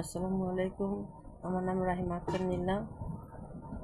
আসসালামু আলাইকুম। আমার নাম রাহিমা আক্তার নীলা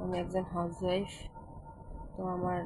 আমি একজন হাউসওয়াইফ তো আমার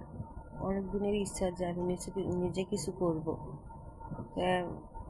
অনেক দিনের ইচ্ছা যে আমি নিজে নিজে কিছু করব।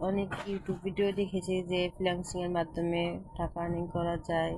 অনেক ইউটিউব ভিডিও দেখেছি যে ফ্রিল্যান্সিংয়ের মাধ্যমে টাকা আর্নিং করা যায়।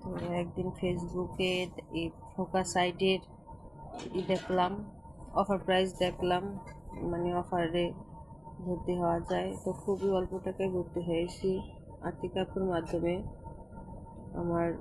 তো একদিন ফেসবুকে এই ফোকাস সাইটের ই দেখলাম অফার প্রাইস দেখলাম মানে অফারে ভর্তি হওয়া যায়। তো খুবই অল্প টাকায় ভর্তি হয়েছি। আর্থিক অ্যাপের মাধ্যমে আমার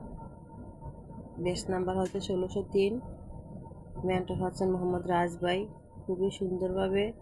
বেস নাম্বার হচ্ছে ষোলোশো তিন। মেন্টর হচ্ছেন মোহাম্মদ রাজবাই খুবই সুন্দরভাবে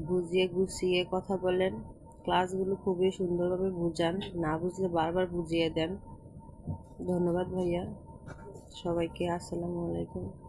বুঝিয়ে গুছিয়ে কথা বলেন। ক্লাসগুলো খুবই সুন্দরভাবে বুঝান। না বুঝলে বারবার বুঝিয়ে দেন। ধন্যবাদ ভাইয়া। সবাইকে আসসালামু আলাইকুম।